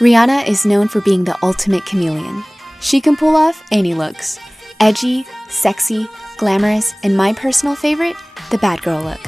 Rihanna is known for being the ultimate chameleon. She can pull off any looks edgy, sexy, glamorous, and my personal favorite, the bad girl look.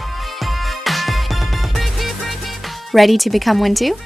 Ready to become one too?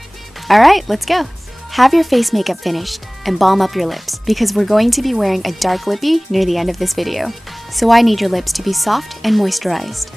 Alright, let's go. Have your face makeup finished and balm up your lips because we're going to be wearing a dark lippy near the end of this video. So I need your lips to be soft and moisturized.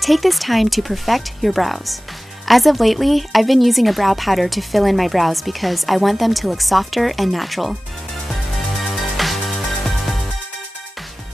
Take this time to perfect your brows. As of lately, I've been using a brow powder to fill in my brows because I want them to look softer and natural.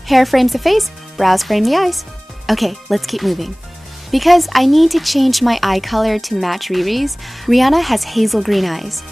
Hair frames the face, brows frame the eyes. Okay, let's keep moving. Because I need to change my eye color to match Riri's, Rihanna has hazel green eyes.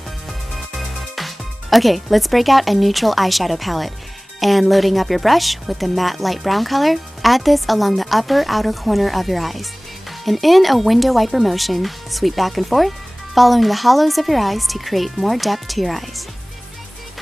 Okay, let's break out a neutral eyeshadow palette. And loading up your brush with the matte light brown color, add this along the upper outer corner of your eyes. And in a window wiper motion, sweep back and forth, following the hollows of your eyes to create more depth to your eyes.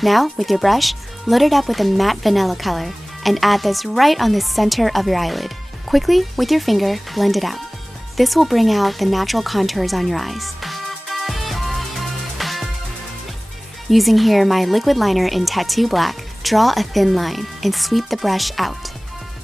Now, with your brush, load it up with a matte vanilla color and add this right on the center of your eyelid. Quickly, with your finger, blend it out. This will bring out the natural contours on your eyes. Using here my liquid liner in Tattoo Black, draw a thin line and sweep the brush out.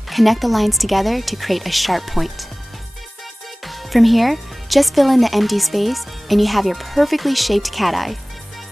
Connect the lines together to create a sharp point. From here, just fill in the empty space and you have your perfectly shaped cat eye.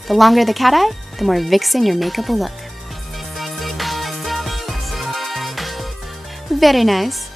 The longer the cat eye, the more vixen your makeup will look. Very nice.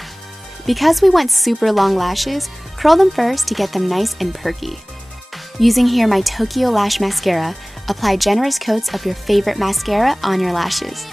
Because we want super long lashes, curl them first to get them nice and perky. Using here my Tokyo Lash Mascara, apply generous coats of your favorite mascara on your lashes.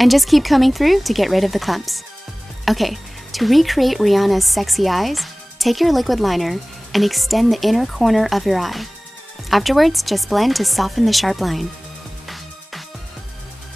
And just keep combing through to get rid of the clumps. Okay, to recreate Rihanna's sexy eyes, take your liquid liner and extend the inner corner of your eye. Afterwards, just blend to soften the sharp line.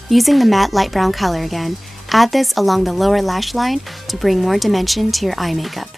Using the matte light brown color again, add this along the lower lash line to bring more dimension to your eye makeup.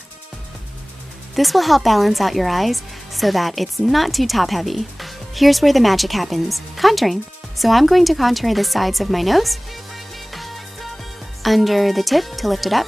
This will help balance out your eyes so that it's not too top heavy. Here's where the magic happens, contouring. So I'm going to contour the sides of my nose, under the tip to lift it up,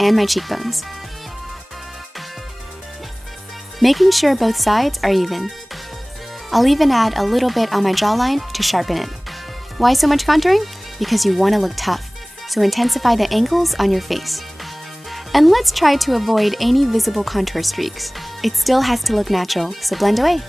and my cheekbones. Making sure both sides are even. I'll even add a little bit on my jawline to sharpen it. Why so much contouring? Because you want to look tough, so intensify the angles on your face. And let's try to avoid any visible contour streaks. It still has to look natural, so blend away.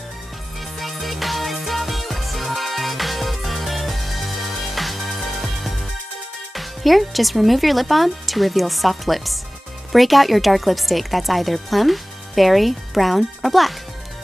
Here, just remove your lip balm to reveal soft lips. Break out your dark lipstick that's either plum, berry, brown, or black.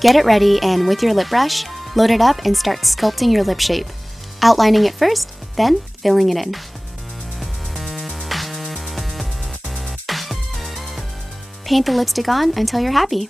Get it ready and with your lip brush, load it up and start sculpting your lip shape. Outlining it first, then filling it in. Paint the lipstick on until you're happy.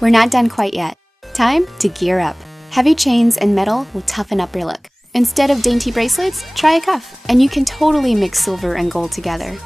We're not done quite yet. Time to gear up. Heavy chains and metal will toughen up your look. Instead of dainty bracelets, try a cuff, and you can totally mix silver and gold together.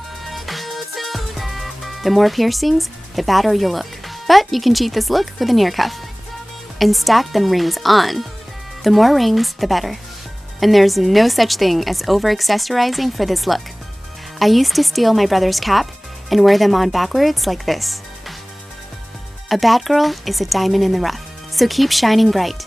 The more piercings, the badder you'll look. But you can cheat this look with an ear cuff. And stack them rings on. The more rings, the better. And there's no such thing as over accessorizing for this look. I used to steal my brother's cap and wear them on backwards like this. A bad girl is a diamond in the rough, so keep shining bright.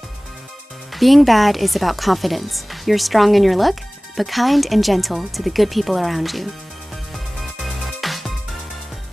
Being bad is about confidence. You're strong in your look, but kind and gentle to the good people around you.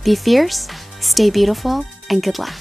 Be fierce, stay beautiful, and good luck.